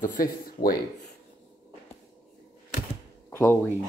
The Fifth Wave. Chloe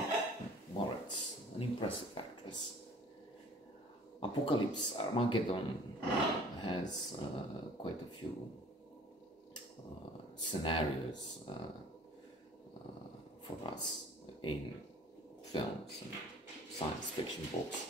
Moretz, an impressive actress. Apocalypse Armageddon has uh, quite a few uh, scenarios uh, uh, for us in films and science fiction books.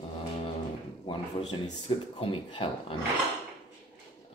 Uh, one version is comic Hell. I'm,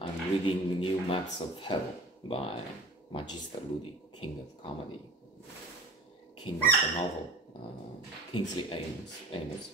I'm reading new Maps of Hell by Magister Ludi, king of comedy, king of the novel, uh, Kingsley Amis, Amis.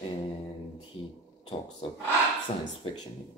And he talks of science fiction,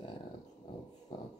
of, of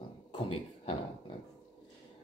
uh, comic hell,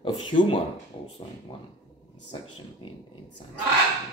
of, of humor also in one section in, in science fiction.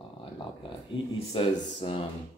Uh, I love that. He, he says, um,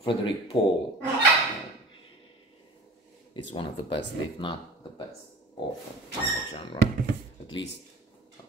Frederik Pohl is one of the best, if not the best, of the genre. At least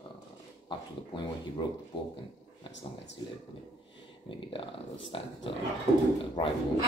uh, up to the point where he wrote the book, and as long as he lived with it, maybe that stand uh, rival.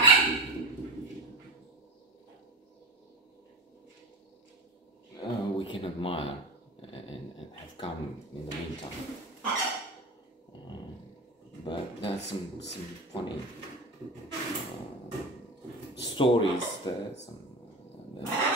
Uh, we can admire and, and, have come in the meantime. Um, but there's some some funny uh, stories there, some uh,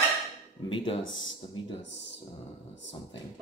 Midas, the Midas uh, something,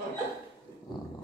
uh,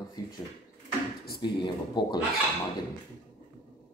a future, speaking of apocalypse,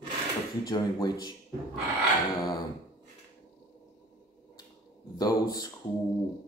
a future in which uh, those who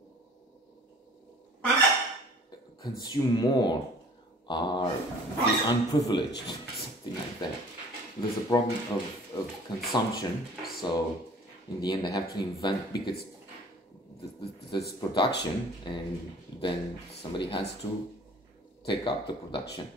consume more are unprivileged, something like that. There's a problem of, of consumption, so in the end they have to invent because this production and then somebody has to take up the production.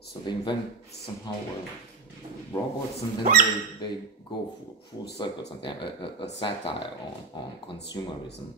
So they invent somehow uh, robots and then they, they go full, full circle, something, a, a, a satire on, on consumerism,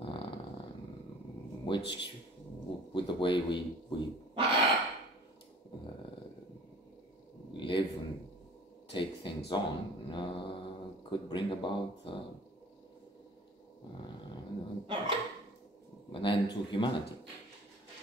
um, which with the way we, we uh, live and take things on could bring about uh, uh, an end to humanity.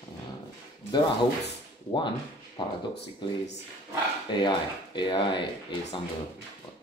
Uh, there are hopes. One, paradoxically, is AI. AI is under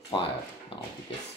fire now because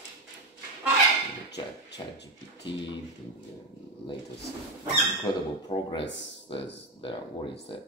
the chat, chat GPT, the latest incredible progress, there's, there are worries that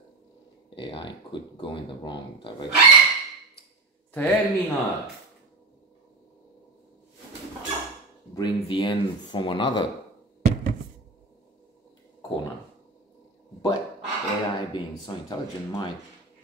AI could go in the wrong direction. Terminal! Bring the end from another corner. But AI being so intelligent might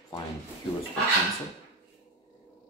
find cures for cancer,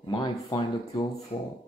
might find a cure for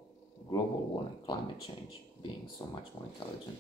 global warming, climate change, being so much more intelligent.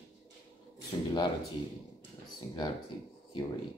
Singularity, singularity theory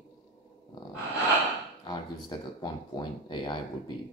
uh, argues that at one point AI would be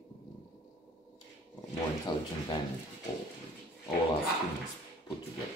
more intelligent than all, all us humans put together.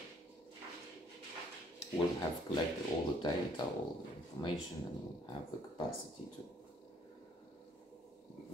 We'll have collected all the data, all the information, and we'll have the capacity to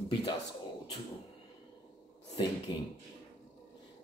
beat us all to thinking.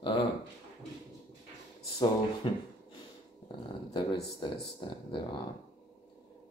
Uh, so uh, there is this, there are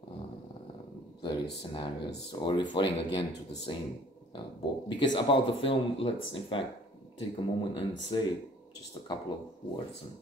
uh, various scenarios, or referring again to the same uh, book. Because about the film, let's in fact take a moment and say just a couple of words and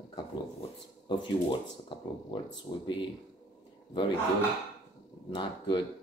a couple of words, a few words, a couple of words will be very good, not good,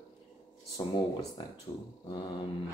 some more words than two. Um,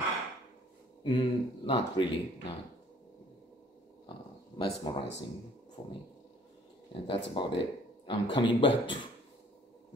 mm, not really, not uh, mesmerizing for me. And that's about it. I'm coming back to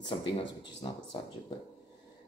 something else which is not the subject, but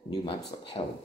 new maps of hell,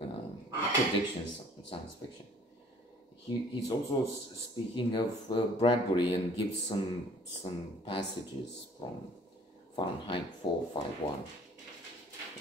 um, predictions of science fiction. He, he's also speaking of uh, Bradbury and gives some some passages from Fahrenheit 451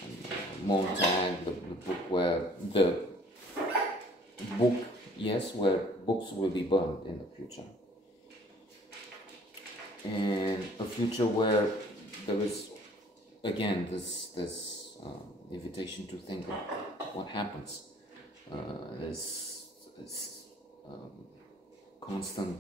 and uh, Montag, the, the book where the book, yes, where books will be burned in the future. And a future where there is, again, this, this uh, invitation to think of what happens. Uh, this, this um, constant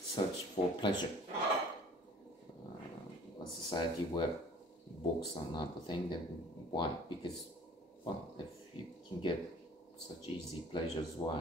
search for pleasure. a society where books are not the thing, then why? Because, well, if you can get such easy pleasures, why?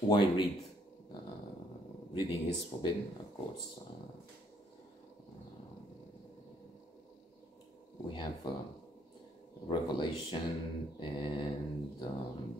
Why read? Uh, reading is forbidden, of course. Uh, um, we have uh, revelation and um,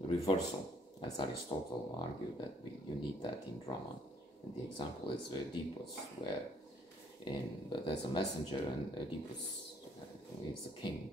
reversal, as Aristotle argued that we, you need that in drama. And the example is Oedipus, where in, there's a messenger and Oedipus uh, is the king.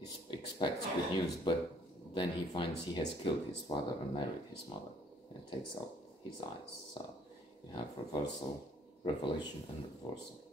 He expects good news, but then he finds he has killed his father and married his mother and takes out his eyes. So you have reversal, revelation, and reversal.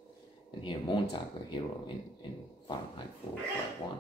And here Montag, the hero in, in Fahrenheit 451,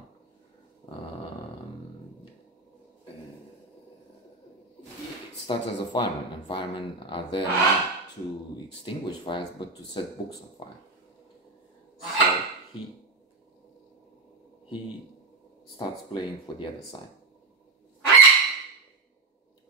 um, starts as a fireman, and firemen are there not to extinguish fires but to set books on fire. So he he starts playing for the other side.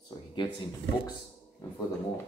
So he gets into books, and furthermore,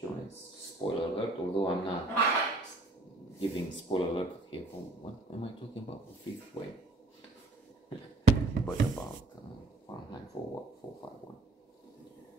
joins. Spoiler alert, although I'm not giving spoiler alert here for what am I talking about? The fifth wave. but about uh, Fahrenheit 451.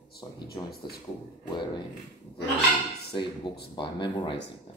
So he joins the school wherein they say books by memorizing them.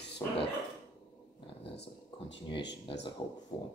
So that uh, there's a continuation, there's a hope for,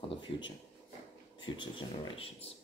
for the future, future generations.